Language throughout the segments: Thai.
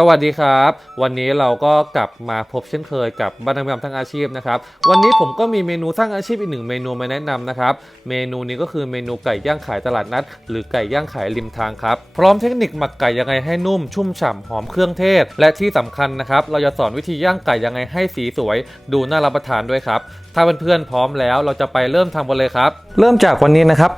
สวัสดีครับ วันนี้เราก็กลับมาพบเช่นเคยกับบรรณาทั้งอาชีพนะครับวันนี้ผมก็มีเมนูสร้างอาชีพอีกหนึ่งเมนูมาแนะนำนะครับเมนูนี้ก็คือเมนูไก่ย่างขายตลาดนัด หรือไก่ย่างขายริมทางครับพร้อมเทคนิคหมักไก่ยังไงให้นุ่มชุ่มฉ่ำหอมเครื่องเทศ และที่สำคัญนะครับเราจะสอนวิธีย่างไก่ยังไงให้สีสวย ดูน่ารับประทานด้วยครับถ้าเพื่อนๆพร้อมแล้วเราจะไปเริ่มทำกันเลยครับเริ่มจากวันนี้นะครับ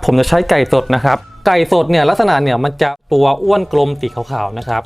ผมจะใช้ไก่สดนะครับไก่สดเนี่ยลักษณะเนี่ยมันจะตัวอ้วนกลมสีขาวๆนะครับ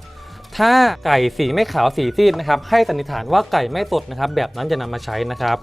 ถ้าไก่สีไม่ขาวสีซีดนะครับให้สันนิษฐานว่าไก่ไม่สดนะครับแบบนั้นจะนำมาใช้นะครับ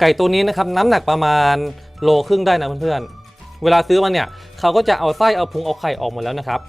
ไก่ตัวนี้นะครับน้ำหนักประมาณโลครึ่งได้นะเพื่อนๆ เวลาซื้อมาเนี่ยเขาก็จะเอาไส้เอาพุงเอาไข่ออกหมดแล้วนะครับ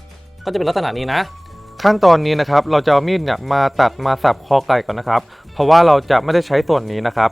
ก็จะเป็นลักษณะนี้นะ ขั้นตอนนี้นะครับเราจะเอามีดเนี่ยมาตัดมาสับคอไก่ก่อนนะครับ เพราะว่าเราจะไม่ได้ใช้ส่วนนี้นะครับ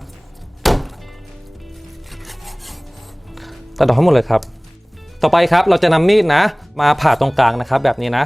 ตัดออกทั้งหมดเลยครับ ต่อไปครับเราจะนำมีดนะ มาผ่าตรงกลางนะครับ แบบนี้นะ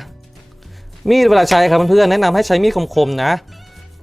มีดเวลาใช้ครับเพื่อนๆแนะนำให้ใช้มีดคมๆนะ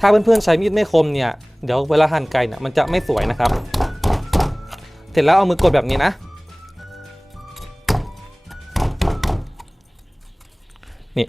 ถ้าเพื่อนๆใช้มีดไม่คมเนี่ยเดี๋ยวเวลาหั่นไก่เนี่ยมันจะไม่สวยนะครับ เสร็จแล้วเอามือกดแบบนี้นะ นี่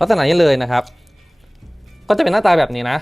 ลักษณะนี้เลยนะครับ ก็จะเป็นหน้าตาแบบนี้นะ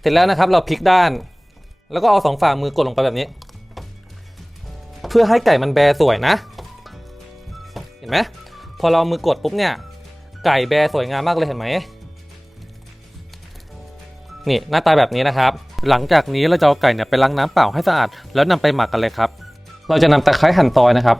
เสร็จแล้วนะครับเราพลิกด้าน แล้วก็เอาสองฝ่ามือกดลงไปแบบนี้ เพื่อให้ไก่มันแบสวยนะ เห็นไหมพอเราเอามือกดปุ๊บเนี่ย ไก่แบร์สวยงามมากเลยเห็นไหมนี่หน้าตาแบบนี้นะครับ หลังจากนี้เราจะเอาไก่เนี่ยไปล้างน้ำเปล่าให้สะอาด แล้วนำไปหมักกันเลยครับ เราจะนำตะไคร้หั่นซอยนะครับ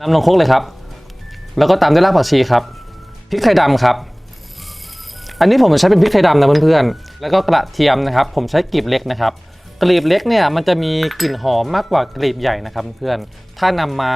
นำลงคกเลยครับ แล้วก็ตามด้วยรากผักชีครับพริกไทยดำครับ อันนี้ผมใช้เป็นพริกไทยดำนะเพื่อนๆแล้วก็กระเทียมนะครับ ผมใช้กลีบเล็กนะครับ กลีบเล็กเนี่ยมันจะมีกลิ่นหอมมากกว่ากลีบใหญ่นะครับเพื่อนถ้านำมา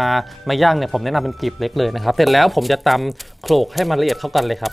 มาย่างเนี่ยผมแนะนำเป็นกลีบเล็กเลยนะครับ เสร็จแล้วผมจะตำโขลกให้มันละเอียดเข้ากันเลยครับ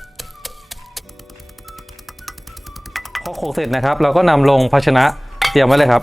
พอโขลกเสร็จนะครับ เราก็นำลงภาชนะเตรียมไว้เลยครับ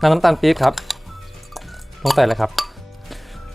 นำน้ำตาลปี๊บครับลงใส่เลยครับ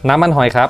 น้ำมันหอยครับ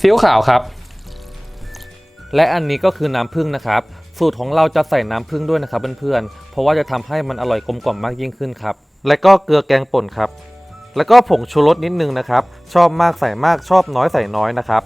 ซีอิ๊วขาวครับ และอันนี้ก็คือน้ำผึ้งนะครับ สูตรของเราจะใส่น้ำผึ้งด้วยนะครับเพื่อนๆ เพราะว่าจะทำให้มันอร่อยกลมกล่อมมากยิ่งขึ้นครับ และก็เกลือแกงป่นครับ แล้วก็ผงชูรสนิดนึงนะครับ ชอบมากใส่มากชอบน้อยใส่น้อยนะครับ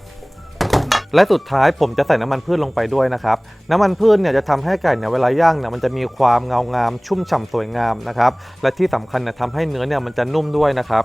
และสุดท้ายผมจะใส่น้ำมันพืชลงไปด้วยนะครับ น้ำมันพืชเนี่ยจะทำให้ไก่เนี่ยเวลาย่างเนี่ยมันจะมีความเงางาม ชุ่มฉ่ำสวยงามนะครับ และที่สำคัญเนี่ยทำให้เนื้อเนี่ยมันจะนุ่มด้วยนะครับ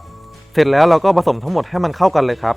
เสร็จแล้วเราก็ผสมทั้งหมดให้มันเข้ากันเลยครับ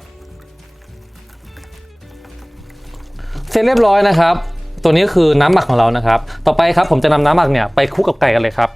เสร็จเรียบร้อยนะครับ ตัวนี้คือน้ำหมักของเรานะครับ ต่อไปครับผมจะนำน้ำหมักเนี่ยไปคลุกกับไก่กันเลยครับ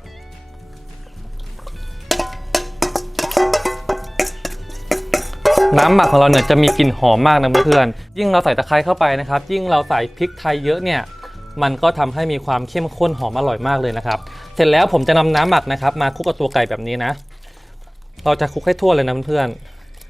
น้ำหมักของเราเนี่ยจะมีกลิ่นหอมมากนะเพื่อนๆยิ่งเราใส่ตะไคร้เข้าไปนะครับ ยิ่งเราใส่พริกไทยเยอะเนี่ยมันก็ทำให้มีความเข้มข้นหอมอร่อยมากเลยนะครับ เสร็จแล้วผมจะนำน้ำหมักนะครับ มาคลุกกับตัวไก่แบบนี้นะ เราจะคลุกให้ทั่วเลยนะเพื่อน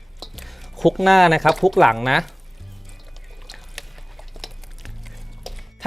ๆคลุกหน้านะครับคลุกหลังนะ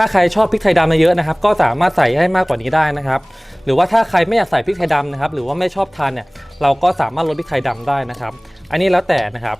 ถ้าใครชอบพริกไทยดำเยอะนะครับ ก็สามารถใส่ให้มากกว่านี้ได้นะครับ หรือว่าถ้าใครไม่อยากใส่พริกไทยดำนะครับ หรือว่าไม่ชอบทานเนี่ย เราก็สามารถลดพริกไทยดำได้นะครับ อันนี้แล้วแต่นะครับ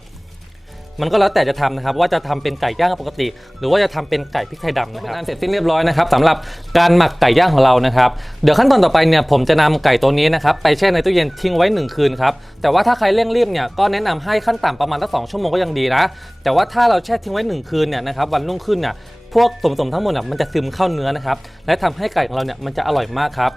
มันก็แล้วแต่จะทำนะครับว่าจะทำเป็นไก่ย่างปกติ หรือว่าจะทำเป็นไก่พริกไทยดำนะครับเสร็จสิ้นเรียบร้อยนะครับสำหรับการหมักไก่ย่างของเรานะครับเดี๋ยวขั้นตอนต่อไปเนี่ยผมจะนำไก่ตัวนี้นะครับไปแช่ในตู้เย็นทิ้งไว้1คืนครับแต่ว่าถ้าใครเร่งรีบเนี่ยก็แนะนำให้ขั้นต่ำประมาณสักสองชั่วโมงก็ยังดีนะแต่ว่าถ้าเราแช่ทิ้งไว้1คืนเนี่ยนะครับวันรุ่งขึ้นเนี่ยพวกสมสมทั้งหมดเนี่ยมันจะซึมเข้าเนื้อนะครับและทำให้ไก่ของเราเนี่ยมันจะอร่อยมากครับ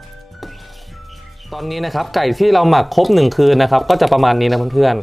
ตอนนี้นะครับไก่ที่เราหมักครบ1คืนนะครับก็จะประมาณนี้นะเพื่อน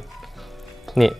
ๆนี่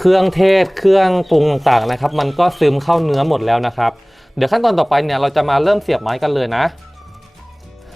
เครื่องเทศเครื่องปรุงต่างๆนะครับ มันก็ซึมเข้าเนื้อหมดแล้วนะครับ เดี๋ยวขั้นตอนต่อไปเนี่ยเราจะมาเริ่มเสียบไม้กันเลยนะ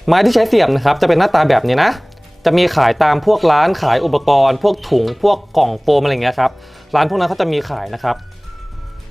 ไม้ที่ใช้เสียบนะครับจะเป็นหน้าตาแบบนี้นะ จะมีขายตามพวกร้านขายอุปกรณ์ พวกถุงพวกกล่องโฟมอะไรเงี้ยครับร้านพวกนั้นเขาจะมีขายนะครับ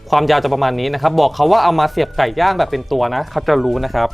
ความยาวจะประมาณนี้นะครับ บอกเขาว่าเอามาเสียบไก่ย่างแบบเป็นตัวนะเขาจะรู้นะครับ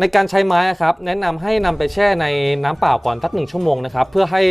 ในการใช้ไม้ครับแนะนำให้นำไปแช่ในน้ำเปล่าก่อนสักหนึ่งชั่วโมงนะครับเพื่อให้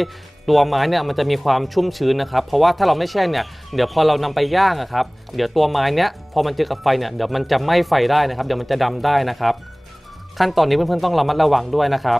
ตัวไม้เนี่ยมันจะมีความชุ่มชื้นนะครับ เพราะว่าถ้าเราไม่แช่เนี่ยเดี๋ยวพอเรานำไปย่างอะครับเดี๋ยวตัวไม้เนี้ยพอมันเจอกับไฟเนี่ยเดี๋ยวมันจะไหม้ไฟได้นะครับ เดี๋ยวมันจะดำได้นะครับ ขั้นตอนนี้เพื่อนๆต้องระมัดระวังด้วยนะครับ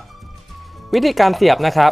วิธีการเสียบนะครับ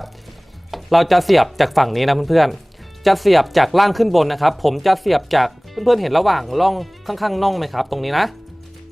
เราจะเสียบจากฝั่งนี้นะเพื่อนๆจะเสียบจากล่างขึ้นบนนะครับ ผมจะเสียบจากเพื่อนๆเห็นระหว่างร่องข้างๆน่องไหมครับ ตรงนี้นะ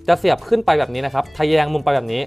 จะเสียบขึ้นไปแบบนี้นะครับทะแยงมุมไปแบบนี้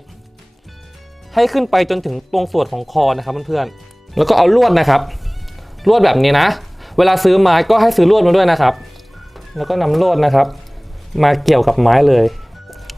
ให้ขึ้นไปจนถึงตรงส่วนของคอนะครับเพื่อนๆ แล้วก็เอาลวดนะครับ ลวดแบบนี้นะ เวลาซื้อไม้ก็ให้ซื้อลวดมาด้วยนะครับ แล้วก็นำลวดนะครับ มาเกี่ยวกับไม้เลย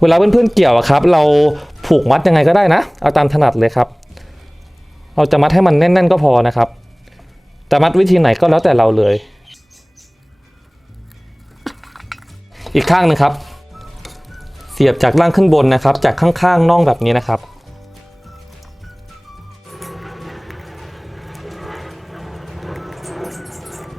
เวลาเพื่อนๆเกี่ยวอะครับ เราผูกมัดยังไงก็ได้นะ เอาตามถนัดเลยครับ เราจะมัดให้มันแน่น ๆ ก็พอนะครับจะมัดวิธีไหนก็แล้วแต่เราเลย อีกข้างหนึงครับ เสียบจากล่างขึ้นบนนะครับ จากข้างๆน่องแบบนี้นะครับ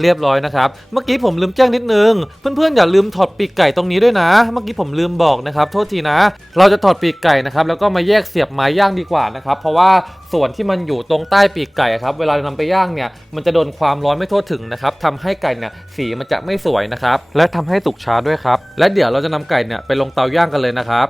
เรียบร้อยนะครับ เมื่อกี้ผมลืมแจ้งนิดนึง เพื่อนๆอย่าลืมถอดปีกไก่ตรงนี้ด้วยนะ เมื่อกี้ผมลืมบอกนะครับโทษทีนะ เราจะถอดปีกไก่นะครับแล้วก็มาแยกเสียบไม้ย่างดีกว่านะครับเพราะว่าส่วนที่มันอยู่ตรงใต้ปีกไก่ครับเวลาเรานำไปย่างเนี่ยมันจะโดนความร้อนไม่ทั่วถึงนะครับทำให้ไก่เนี่ยสีมันจะไม่สวยนะครับและทำให้สุกช้าด้วยครับและเดี๋ยวเราจะนำไก่เนี่ยไปลงเตาย่างกันเลยนะครับ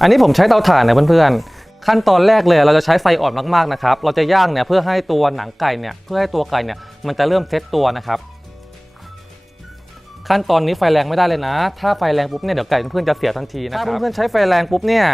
อันนี้ผมใช้เตาถ่านนะเพื่อนๆ ขั้นตอนแรกเลยเราจะใช้ไฟอ่อนมากๆนะครับ เราจะย่างเนี่ยเพื่อให้ตัวหนังไก่เนี่ยเพื่อให้ตัวไก่เนี่ยมันจะเริ่มเซตตัวนะครับขั้นตอนนี้ไฟแรงไม่ได้เลยนะ ถ้าไฟแรงปุ๊บเนี่ยเดี๋ยวไก่เพื่อนๆจะเสียทันทีนะครับถ้าเพื่อนๆใช้ไฟแรงปุ๊บเนี่ย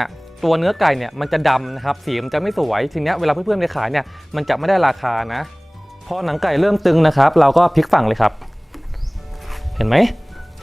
ตัวเนื้อไก่เนี่ยมันจะดำนะครับสีมันจะไม่สวยทีเนี้ยเวลาเพื่อนๆไปขายเนี่ยมันจะไม่ได้ราคานะพอหนังไก่เริ่มตึงนะครับ เราก็พลิกฝั่งเลยครับ เห็นไหม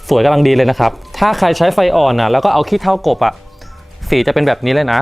สวยกำลังดีเลยนะครับ ถ้าใครใช้ไฟอ่อนอะแล้วก็เอาขี้เท่ากบอะสีจะเป็นแบบนี้เลยนะ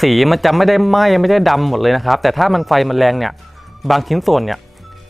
สีมันจะไม่ได้ไหม้ไม่ได้ดำหมดเลยนะครับ แต่ถ้ามันไฟมันแรงเนี่ย บางชิ้นส่วนเนี่ย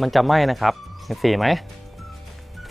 มันจะไหม้นะครับ เห็นสีไหม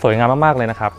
สวยงามมากๆเลยนะครับ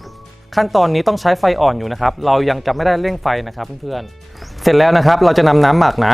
ขั้นตอนนี้ต้องใช้ไฟอ่อนอยู่นะครับ เรายังจะไม่ได้เร่งไฟนะครับเพื่อนๆเสร็จแล้วนะครับ เราจะนำน้ำหมักนะ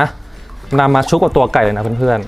นำมาชุบกับตัวไก่เลยนะเพื่อน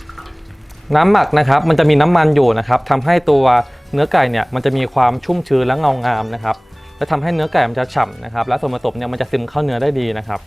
ๆน้ำหมักนะครับ มันจะมีน้ำมันอยู่นะครับทำให้ตัวเนื้อไก่เนี่ยมันจะมีความชุ่มชื้นและเงางามนะครับและทำให้เนื้อไก่มันจะฉ่ำนะครับ และส่วนผสมเนี่ยมันจะซึมเข้าเนื้อได้ดีนะครับ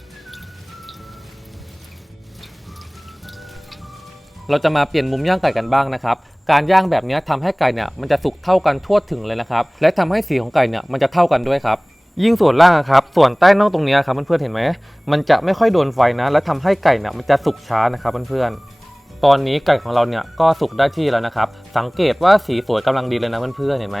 เราจะมาเปลี่ยนมุมย่างไก่กันบ้างนะครับ การย่างแบบนี้ทำให้ไก่เนี่ยมันจะสุกเท่ากันทั่วถึงเลยนะครับ และทำให้สีของไก่เนี่ยมันจะเท่ากันด้วยครับยิ่งส่วนล่างครับ ส่วนใต้น่องตรงนี้ครับเพื่อนๆเห็นไหม มันจะไม่ค่อยโดนไฟนะ และทำให้ไก่เนี่ยมันจะสุกช้านะครับเพื่อนๆ ตอนนี้ไก่ของเราเนี่ยก็สุกได้ที่แล้วนะครับ สังเกตว่าสีสวยกำลังดีเลยนะเพื่อนๆเห็นไหม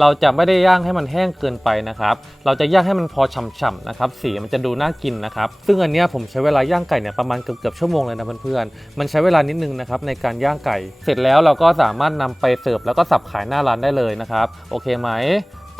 เราจะไม่ได้ย่างให้มันแห้งเกินไปนะครับ เราจะย่างให้มันพอฉ่ำๆนะครับ สีมันจะดูน่ากินนะครับ ซึ่งอันเนี้ยผมใช้เวลาย่างไก่เนี่ยประมาณเกือบๆชั่วโมงเลยนะเพื่อนๆมันใช้เวลานิดนึงนะครับในการย่างไก่ เสร็จแล้วเราก็สามารถนำไปเสิร์ฟแล้วก็สับขายหน้าร้านได้เลยนะครับ โอเคไหม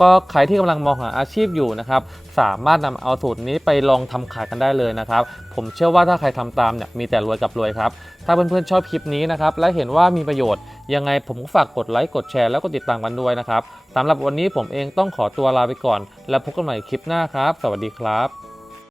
ก็ใครที่กำลังมองหาอาชีพอยู่นะครับสามารถนำเอาสูตรนี้ไปลองทำขายกันได้เลยนะครับ ผมเชื่อว่าถ้าใครทำตามเนี่ยมีแต่รวยกับรวยครับ ถ้าเพื่อนๆชอบคลิปนี้นะครับและเห็นว่ามีประโยชน์ ยังไงผมก็ฝากกดไลค์กดแชร์แล้วก็ติดตามกันด้วยนะครับสำหรับวันนี้ผมเองต้องขอตัวลาไปก่อน แล้วพบกันใหม่คลิปหน้าครับ สวัสดีครับ